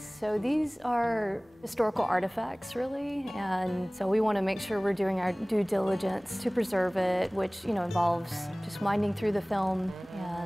So these are historical artifacts really and so we want to make sure we're doing our due diligence to preserve it which you know involves just winding through the film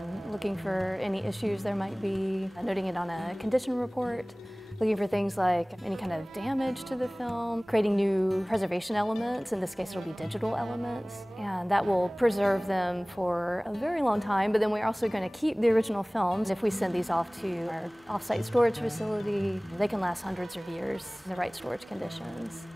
and looking for any issues there might be, noting it on a condition report, looking for things like any kind of damage to the film, creating new preservation elements, in this case it'll be digital elements, and that will preserve them for a very long time, but then we're also going to keep the original films. If we send these off to our off-site storage facility, they can last hundreds of years in the right storage conditions.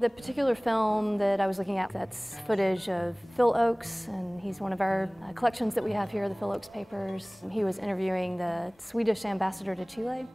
The particular film that I was looking at, that's footage of Phil Ochs, and he's one of our uh, collections that we have here, the Phil Ochs papers. He was interviewing the Swedish ambassador to Chile.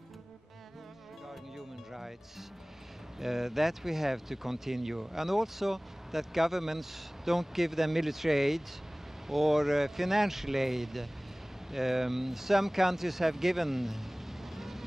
Regarding human rights, uh, that we have to continue. And also that governments don't give them military aid or uh, financial aid. Um, some countries have given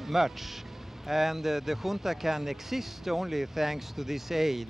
much and uh, the junta can exist only thanks to this aid.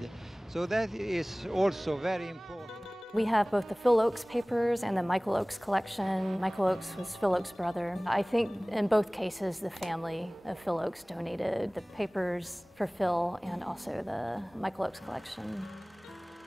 So that is also very important. We have both the Phil Ochs papers and the Michael Ochs collection. Michael Ochs was Phil Ochs' brother. I think in both cases the family of Phil Ochs donated the papers for Phil and also the Michael Ochs collection.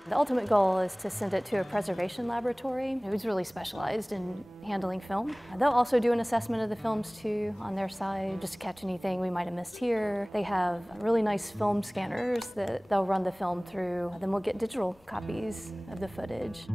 The ultimate goal is to send it to a preservation laboratory who's really specialized in handling film. They'll also do an assessment of the films too on their side, just to catch anything we might have missed here. They have really nice film scanners that they'll run the film through. Then we'll get digital copies of the footage.